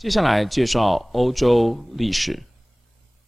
接下来介绍欧洲历史。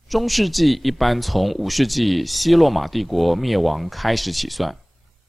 中世纪一般从五世纪西罗马帝国灭亡开始起算，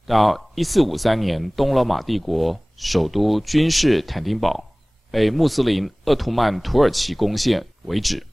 到一四五三年东罗马帝国首都君士坦丁堡被穆斯林鄂图曼土耳其攻陷为止，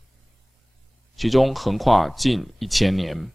其中横跨近一千年。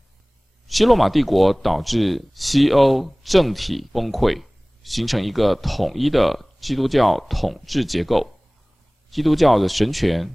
西罗马帝国导致西欧政体崩溃，形成一个统一的基督教统治结构。基督教的神权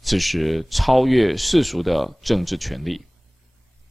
此时超越世俗的政治权力。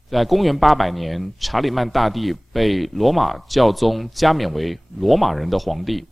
在公元八百年，查理曼大帝被罗马教宗加冕为罗马人的皇帝，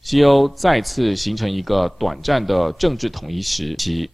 西欧再次形成一个短暂的政治统一时期。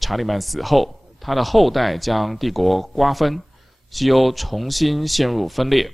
查理曼死后，他的后代将帝国瓜分，西欧重新陷入分裂。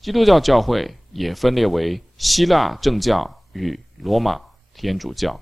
基督教教会也分裂为希腊正教与罗马。天主教，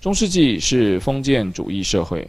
中世纪是封建主义社会，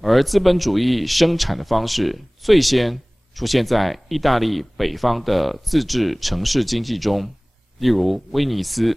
而资本主义生产的方式最先出现在意大利北方的自治城市经济中，例如威尼斯。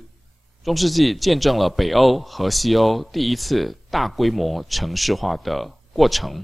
中世纪见证了北欧和西欧第一次大规模城市化的过程。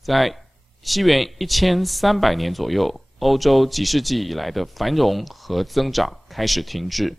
在西元一千三百年左右，欧洲几世纪以来的繁荣和增长开始停滞。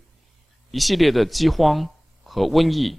一系列的饥荒和瘟疫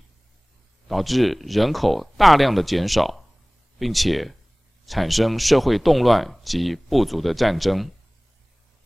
导致人口大量的减少，并且产生社会动乱及部族的战争。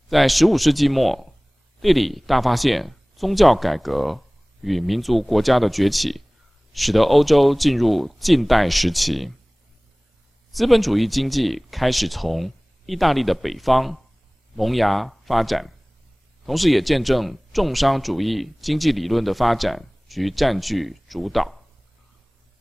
在15世纪末，地理大发现、宗教改革与民族国家的崛起，使得欧洲进入近代时期。资本主义经济开始从意大利的北方萌芽发展。同时，也见证重商主义经济理论的发展及占据主导。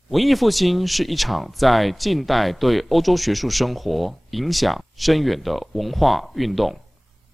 文艺复兴是一场在近代对欧洲学术生活影响深远的文化运动。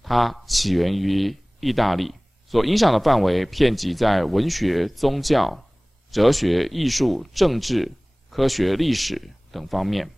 它起源于意大利，所影响的范围遍及在文学、宗教、哲学、艺术、政治、科学、历史等方面。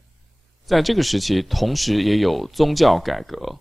在这个时期，同时也有宗教改革。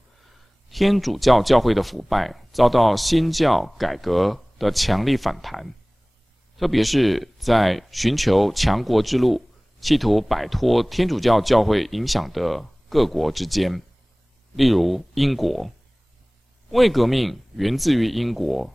天主教教会的腐败遭到新教改革的强力反弹，特别是在寻求强国之路、企图摆脱天主教教会影响的各国之间，例如英国。工业革命源自于英国，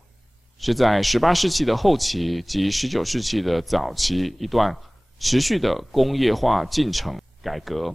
是在十八世纪的后期及十九世纪的早期一段持续的工业化进程改革。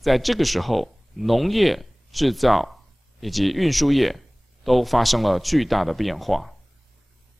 在这个时候，农业制造。以及运输业都发生了巨大的变化，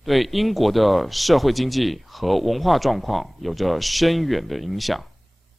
对英国的社会经济和文化状况有着深远的影响。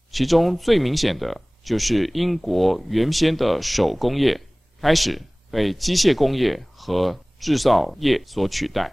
其中最明显的就是英国原先的手工业开始被机械工业和制造业所取代。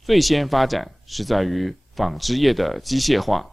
最先发展是在于纺织业的机械化，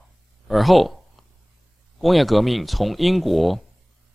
而后工业革命从英国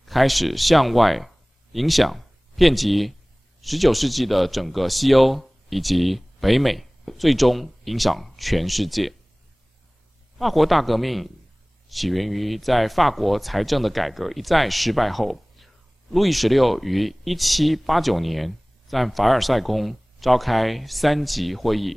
开始向外影响。遍及19世纪的整个西欧以及北美，最终影响全世界。法国大革命起源于在法国财政的改革一再失败后，路易十六于1789年在凡尔赛宫召开三级会议，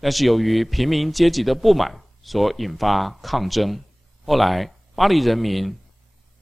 但是由于平民阶级的不满所引发抗争，后来巴黎人民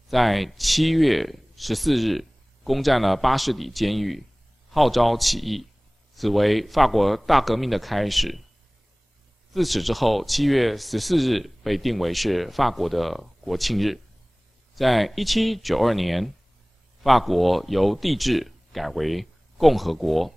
在七月十四日。攻占了巴士底监狱，号召起义，此为法国大革命的开始。自此之后，七月十四日被定为是法国的国庆日。在一七九二年，法国由帝制改为共和国。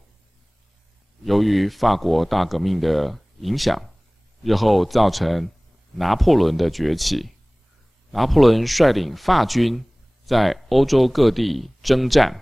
由于法国大革命的影响，日后造成拿破仑的崛起。拿破仑率领法军。在欧洲各地征战，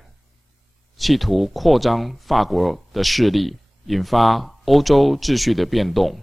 企图扩张法国的势力，引发欧洲秩序的变动。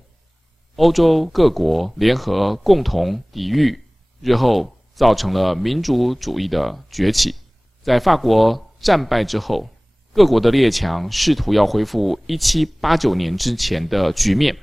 欧洲各国联合共同抵御，日后造成了民族主义的崛起。在法国战败之后，各国的列强试图要恢复1789年之前的局面，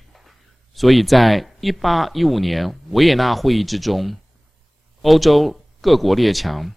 所以在1815年维也纳会议之中，欧洲各国列强。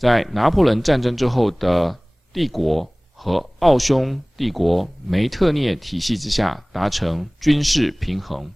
在拿破仑战争之后的帝国和奥匈帝国梅特涅体系之下达成军事平衡，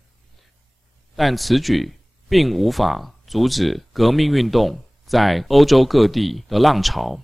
但此举并无法阻止革命运动在欧洲各地的浪潮。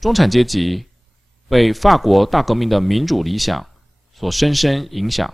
中产阶级被法国大革命的民主理想所深深影响，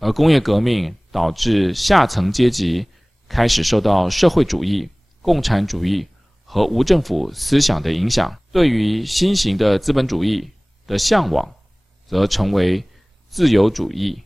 而工业革命导致下层阶级开始受到社会主义、共产主义和无政府思想的影响，对于新型的资本主义的向往，则成为自由主义，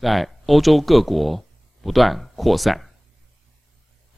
在欧洲各国不断扩散。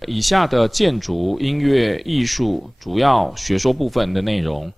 以下的建筑、音乐、艺术主要学说部分的内容，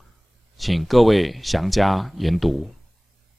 请各位详加研读。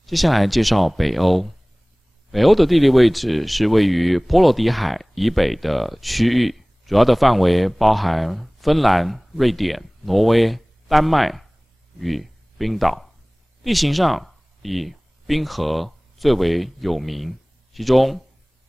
接下来介绍北欧。北欧的地理位置是位于波罗的海以北的区域，主要的范围包含芬兰、瑞典、挪威、丹麦与冰岛。地形上以冰河最为有名，其中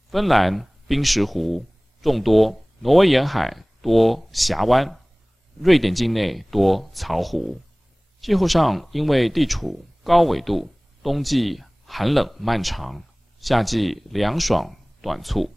芬兰冰石湖众多。挪威沿海多峡湾，瑞典境内多槽湖。气候上，因为地处高纬度，冬季寒冷漫长，夏季凉爽短促，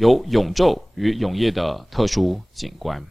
有永昼与永夜的特殊景观。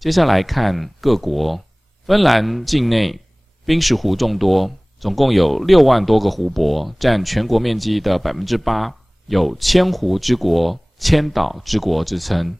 接下来看各国，芬兰境内冰石湖众多，总共有六万多个湖泊，占全国面积的百分之八，有“千湖之国”。千岛之国之称。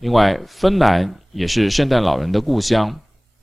另外，芬兰也是圣诞老人的故乡。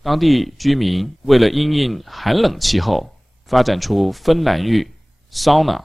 当地居民为了因应寒冷气候，发展出芬兰浴 （sauna），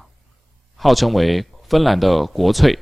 号称为芬兰的国粹。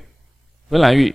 芬兰浴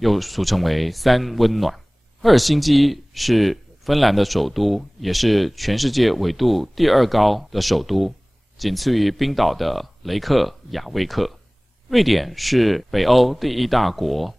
又俗称为三温暖。赫尔辛基是芬兰的首都，也是全世界纬度第二高的首都，仅次于冰岛的雷克雅未克。瑞典是北欧第一大国，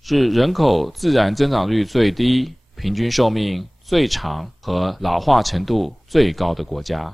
是人口自然增长率最低、平均寿命最长和老化程度最高的国家。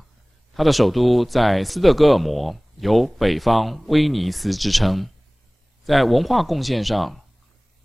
它的首都在斯德哥尔摩，有“北方威尼斯”之称。在文化贡献上，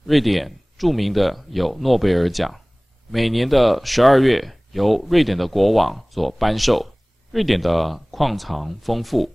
瑞典著名的有诺贝尔奖，每年的十二月由瑞典的国王所颁授。瑞典的矿藏丰富，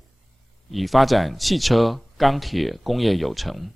以发展汽车。钢铁工业有成。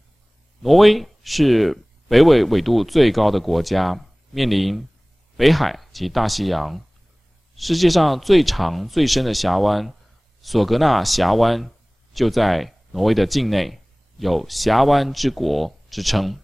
挪威是北纬纬度最高的国家，面临北海及大西洋。世界上最长最深的峡湾索格纳峡湾就在挪威的境内，有“峡湾之国”之称。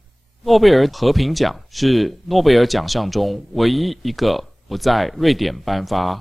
诺贝尔和平奖是诺贝尔奖项中唯一一个不在瑞典颁发，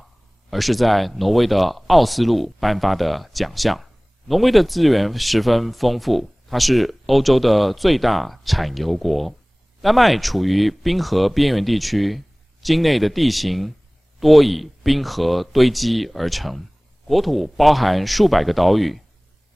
而是在挪威的奥斯陆颁发的奖项。挪威的资源十分丰富，它是欧洲的最大产油国。丹麦处于冰河边缘地区，境内的地形多以冰河堆积而成，国土包含数百个岛屿，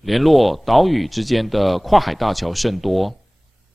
联络岛屿之间的跨海大桥甚多，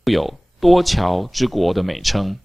有“多桥之国”的美称。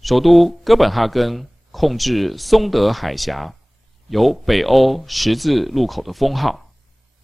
首都哥本哈根控制松德海峡，有“北欧十字路口”的封号。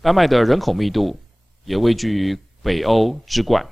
丹麦的人口密度也位居于北欧之冠。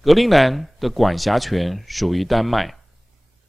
格陵兰的管辖权属于丹麦。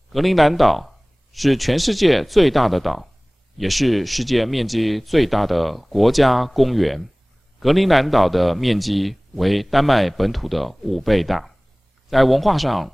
格陵兰岛是全世界最大的岛，也是世界面积最大的国家公园。格陵兰岛的面积为丹麦本土的五倍大。在文化上，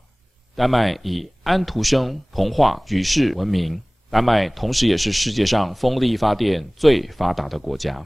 丹麦以安徒生童话举世闻名。丹麦同时也是世界上风力发电最发达的国家。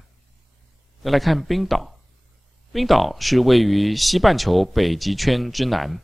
再来看冰岛，冰岛是位于西半球北极圈之南，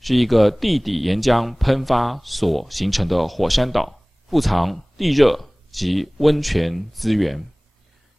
是一个地底岩浆喷发所形成的火山岛，富藏地热及温泉资源，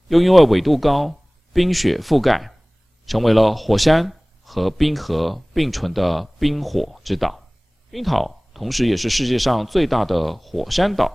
又因为纬度高，冰雪覆盖，成为了火山和冰河并存的冰火之岛。冰岛同时也是世界上最大的火山岛，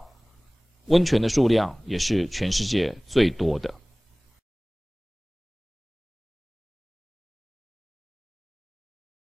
温泉的数量也是全世界最多的。